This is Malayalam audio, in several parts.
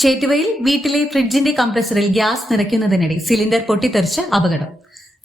ചേറ്റുവയിൽ വീട്ടിലെ ഫ്രിഡ്ജിന്റെ കംപ്രസറിൽ ഗ്യാസ് നിറയ്ക്കുന്നതിനിടെ സിലിണ്ടർ പൊട്ടിത്തെറിച്ച് അപകടം.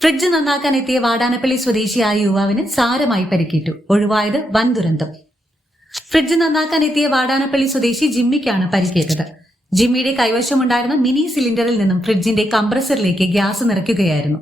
ഫ്രിഡ്ജ് നന്നാക്കാൻ എത്തിയ വാടാനപ്പള്ളി സ്വദേശിയായ യുവാവിന് സാരമായി പരിക്കേറ്റു. ഒഴിവായത് വൻ ദുരന്തം. ഫ്രിഡ്ജ് നന്നാക്കാൻ എത്തിയ വാടാനപ്പള്ളി സ്വദേശി ജിമ്മിക്കാണ് പരിക്കേറ്റത്. ജിമ്മിയുടെ കൈവശമുണ്ടായിരുന്ന മിനി സിലിണ്ടറിൽ നിന്നും ഫ്രിഡ്ജിന്റെ കംപ്രസറിലേക്ക് ഗ്യാസ് നിറയ്ക്കുകയായിരുന്നു.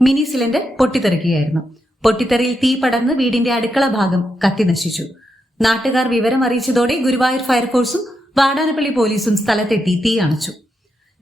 മിനി സിലിണ്ടർ പൊട്ടിത്തെറിക്കുകയായിരുന്നു. പൊട്ടിത്തെറിയിൽ തീ പടർന്ന് വീടിന്റെ അടുക്കള ഭാഗം കത്തി നശിച്ചു നാട്ടുകാർ വിവരം അറിയിച്ചതോടെ ഗുരുവായൂർ ഫയർഫോഴ്സും വാടാനപ്പള്ളി പോലീസും സ്ഥലത്തെത്തി തീ അണച്ചു.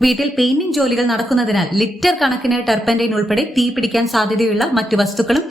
വീട്ടിൽ പെയിന്റിംഗ് ജോലികൾ നടക്കുന്നതിനാൽ ലിറ്റർ കണക്കിന് ടെർപ്പന്റൈൻ ഉൾപ്പെടെ തീ പിടിക്കാൻ സാധ്യതയുള്ള മറ്റു വസ്തുക്കളും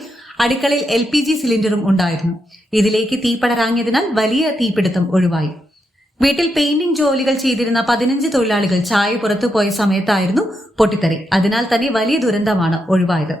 അടുക്കളയിൽ എൽ പി ജി സിലിണ്ടറും ഉണ്ടായിരുന്നു. ഇതിലേക്ക് തീ പടരാങ്ങിയതിനാൽ വലിയ തീപിടുത്തം ഒഴിവായി. വീട്ടിൽ പെയിന്റിംഗ് ജോലികൾ ചെയ്തിരുന്ന പതിനഞ്ച് തൊഴിലാളികൾ ചായ പുറത്തു പോയ സമയത്തായിരുന്നു പൊട്ടിത്തെറി. അതിനാൽ തന്നെ വലിയ ദുരന്തമാണ് ഒഴിവായത്.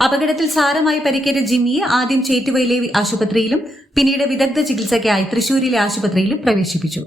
അപകടത്തിൽ സാരമായി പരിക്കേറ്റ ജിമ്മിയെ ആദ്യം ചേറ്റുവയിലെ ആശുപത്രിയിലും പിന്നീട് വിദഗ്ധ ചികിത്സയ്ക്കായി തൃശൂരിലെ ആശുപത്രിയിലും പ്രവേശിപ്പിച്ചു.